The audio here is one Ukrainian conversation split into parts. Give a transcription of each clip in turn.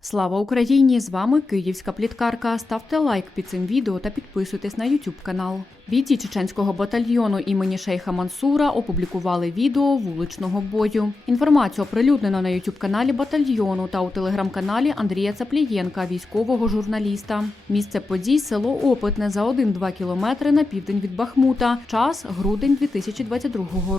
Слава Україні! З вами Київська пліткарка. Ставте лайк під цим відео та підписуйтесь на YouTube канал. Бійці чеченського батальйону імені Шейха Мансура опублікували відео вуличного бою. Інформацію оприлюднено на YouTube каналі батальйону та у телеграм-каналі Андрія Цаплієнка, військового журналіста. Місце подій село Опитне за 1-2 кілометри на південь від Бахмута. Час грудень 2022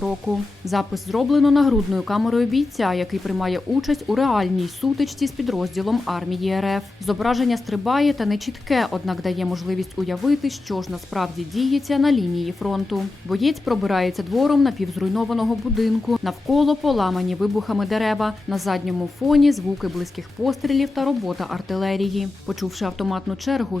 року. Запис зроблено нагрудною камерою бійця, який приймає участь у реальній сутичці з підрозділом армії РФ. Зображення стрибає та нечітке, однак дає можливість уявити, що ж насправді діється на лінії фронту. Боєць пробирається двором напівзруйнованого будинку. Навколо поламані вибухами дерева. На задньому фоні звуки близьких пострілів та робота артилерії. Почувши автоматну чергу,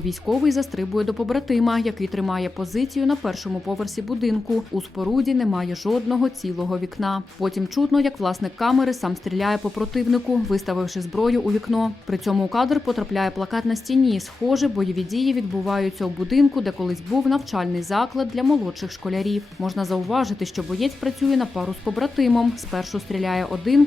військовий застрибує до побратима, який тримає позицію на першому поверсі будинку. У споруді немає жодного цілого вікна. Потім чутно, як власник камери сам стріляє по противнику, виставивши зброю у вікно. При цьому у кадр потрапляє плакат на стіні. Схоже, бойові дії відбуваються у будинку, де колись був навчальний заклад для молодших школярів. Можна зауважити, що боєць працює на пару з побратимом. Спершу стріляє один,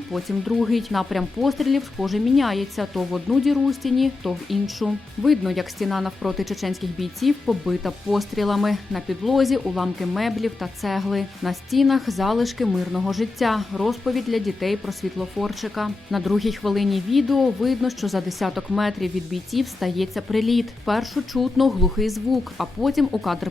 потім другий. Напрям пострілів, схоже, міняється то в одну діру у стіні, то в іншу. Видно, як стіна навпроти чеченських бійців побита пострілами. На підлозі уламки меблів та цегли. На стінах залишки мирного життя. Розповідь для дітей про світлофорчика. На другій хвилині відео видно, що за десяток метрів від бійців стається приліт. Першу чутно глухий звук, а потім у кадр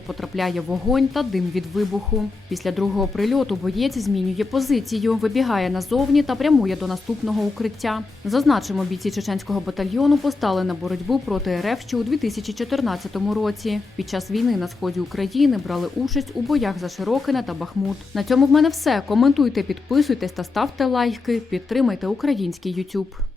потрапляє вогонь та дим від вибуху. Після другого прильоту боєць змінює позицію, вибігає назовні та прямує до наступного укриття. Зазначимо, бійці чеченського батальйону постали на боротьбу проти РФ ще у 2014 році. Під час війни на сході України брали участь у боях за Широкине та Бахмут. На цьому в мене все. Коментуйте, підписуйтесь та ставте лайки. Підтримайте український YouTube.